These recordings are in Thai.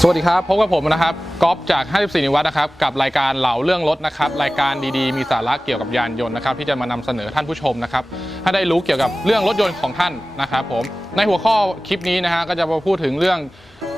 สวัสดีครับพบกับผมนะครับก๊อฟจาก 54 นิวัฒน์นะครับ กับรายการเหล่าเรื่องรถนะครับ รายการดีๆ มีสาระเกี่ยวกับยานยนต์นะครับ ที่จะมานำเสนอท่านผู้ชมนะครับถ้าได้รู้เกี่ยวกับเรื่องรถยนต์ของท่านนะครับผม ในหัวข้อคลิปนี้นะฮะก็จะมาพูดถึงเรื่อง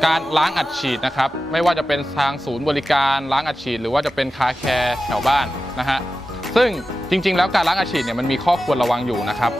การล้างอัดฉีดนะครับ ไม่ว่าจะเป็นทางศูนย์บริการล้างอัดฉีด หรือว่าจะเป็นคาแคร์แถวบ้านนะฮะ ซึ่งจริง ๆ แล้วการล้างอัดฉีดเนี่ยมันมีข้อควรระวังอยู่นะครับ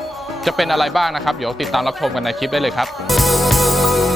จะเป็นอะไรบ้างนะครับ เดี๋ยวติดตามรับชมกันในคลิปได้เลยครับ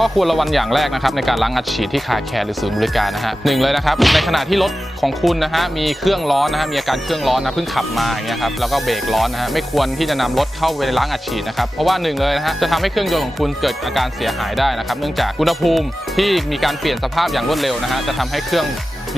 ข้อควรระวังอย่างแรกนะครับในการล้างอัดฉีดที่คาแคร์หรือศูนย์บริการนะฮะหนึ่งเลยนะครับในขณะที่รถของคุณนะฮะมีเครื่องร้อนนะฮะมีอาการเครื่องร้อนนะเพิ่งขับมาอย่างเงี้ยครับแล้วก็เบรกร้อนนะฮะไม่ควรที่จะนำรถเข้าไปล้างอัดฉีดนะครับเพราะว่าหนึ่งเลยนะฮะจะทำให้เครื่องยนต์ของคุณเกิดอาการเสียหายได้นะครับ เนื่องจากอุณหภูมิที่มีการเปลี่ยนสภาพอย่างรวดเร็วนะฮะจะทำให้เครื่อง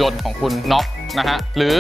ยนต์ของคุณน็อกนะฮะหรือ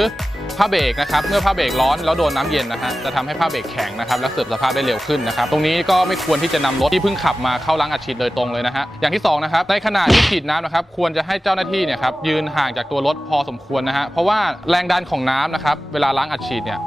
ผ้าเบรกนะครับเมื่อผ้าเบรกร้อนแล้วโดนน้ำเย็นนะฮะจะทำให้ผ้าเบรกแข็งนะครับและเสื่อมสภาพได้เร็วขึ้นนะครับตรงนี้ก็ไม่ควรที่จะนำรถที่เพิ่งขับมาเข้าล้างอัดฉีดโดยตรงเลยนะฮะอย่างที่สองนะครับในขณะที่ฉีดน้ำนะครับควรจะให้เจ้าหน้าที่เนี่ยครับยืนห่างจากตัวรถพอสมควรนะฮะเพราะว่าแรงดันของน้ำนะครับเวลาล้างอัดฉีดเนี่ย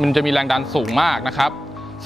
มันจะมีแรงดันสูงมากนะครับ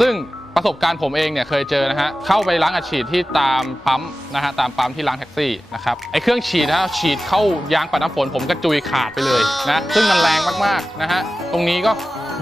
ซึ่ง ประสบการณ์ผมเองเนี่ยเคยเจอนะฮะเข้าไปล้างอัดฉีดที่ตามปั๊มนะฮะตามปั๊มที่ล้างแท็กซี่นะครับไอเครื่องฉีดนะฮะฉีดเข้ายางปัดน้ำฝนผมกระจุยขาดไปเลยนะซึ่งมันแรงมากๆนะฮะตรงนี้ก็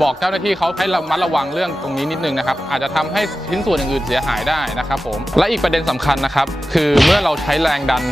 บอกเจ้าหน้าที่เขาให้ระมัดระวังเรื่องตรงนี้นิดนึงนะครับอาจจะทำให้ชิ้นส่วนอื่นๆเสียหายได้นะครับผมและอีกประเด็นสำคัญนะครับคือเมื่อเราใช้แรงดัน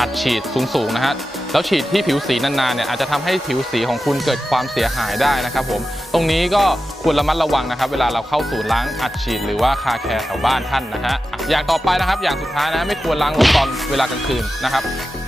อัดฉีดสูงๆนะฮะ แล้วฉีดที่ผิวสีนานๆเนี่ยอาจจะทำให้ผิวสีของคุณเกิดความเสียหายได้นะครับผม ตรงนี้ก็ควรระมัดระวังนะครับ เวลาเราเข้าสู่ล้างอัดฉีดหรือว่าคาแคร์แถวบ้านท่านนะฮะ อย่างต่อไปนะครับ อย่างสุดท้ายนะไม่ควรล้างรถตอนเวลากลางคืนนะครับ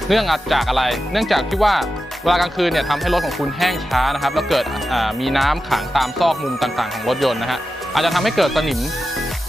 เนื่องจากอะไร เนื่องจากที่ว่าเวลากลางคืนเนี่ยทำให้รถของคุณแห้งช้านะครับแล้วเกิดมีน้ำขังตามซอกมุมต่างๆ ของรถยนต์นะฮะอาจจะทำให้เกิดสนิม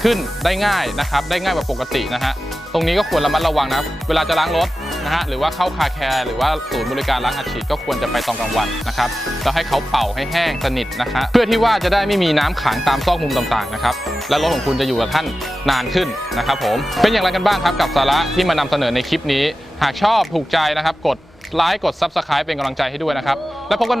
ขึ้นได้ง่ายนะครับ ได้ง่ายกว่าปกตินะฮะตรงนี้ก็ควรระมัดระวังนะเวลาจะล้างรถ นะฮะหรือว่าเข้าคาแคร์หรือว่าศูนย์บริการล้างอัดฉีดก็ควรจะไปตอนกลางวันนะครับแล้วให้เขาเป่าให้แห้งสนิทนะฮะเพื่อที่ว่าจะได้ไม่มีน้ำขังตามซอกมุมต่างๆนะครับและรถของคุณจะอยู่กับท่านนานขึ้นนะครับผมเป็นอย่างไรกันบ้างครับกับสาระที่มานำเสนอในคลิปนี้ หากชอบถูกใจนะครับกดไลค์กด Subscribe เป็นกำลังใจให้ด้วยนะครับ แล้วพบกัน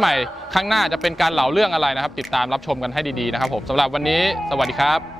ใหม่ครั้งหน้าจะเป็นการเล่าเรื่องอะไรนะครับ ติดตามรับชมกันให้ดีๆนะครับผมสำหรับวันนี้ สวัสดีครับ